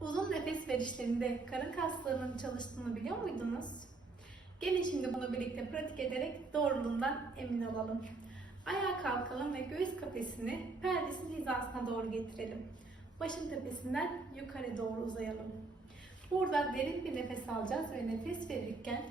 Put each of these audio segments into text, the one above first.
Uzun nefes verişlerinde karın kaslarının çalıştığını biliyor muydunuz? Gelin şimdi bunu birlikte pratik ederek doğruluğundan emin olalım. Ayağa kalkalım ve göğüs kafesini pelvisin hizasına doğru getirelim. Başın tepesinden yukarı doğru uzayalım. Burada derin bir nefes alacağız ve nefes verirken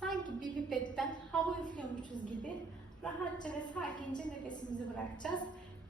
sanki bir pipetten hava üflüyormuşuz gibi rahatça ve sakince nefesimizi bırakacağız.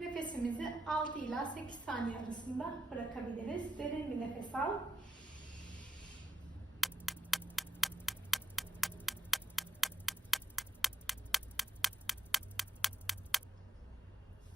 Nefesimizi 6 ila 8 saniye arasında bırakabiliriz. Derin nefes al.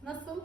Nasıl?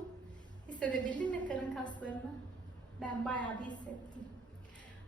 Hissedebildin mi karın kaslarını? Ben bayağı bir hissettim.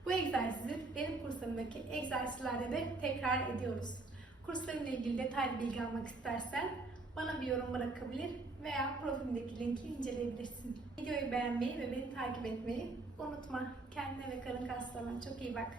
Bu egzersizi benim kurslarımdaki egzersizlerde de tekrar ediyoruz. Kurslarımla ilgili detaylı bilgi almak istersen bana bir yorum bırakabilir veya profilimdeki linki inceleyebilirsin. Videoyu beğenmeyi ve beni takip etmeyi unutma. Kendine ve karın kaslarına çok iyi bak.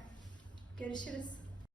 Görüşürüz.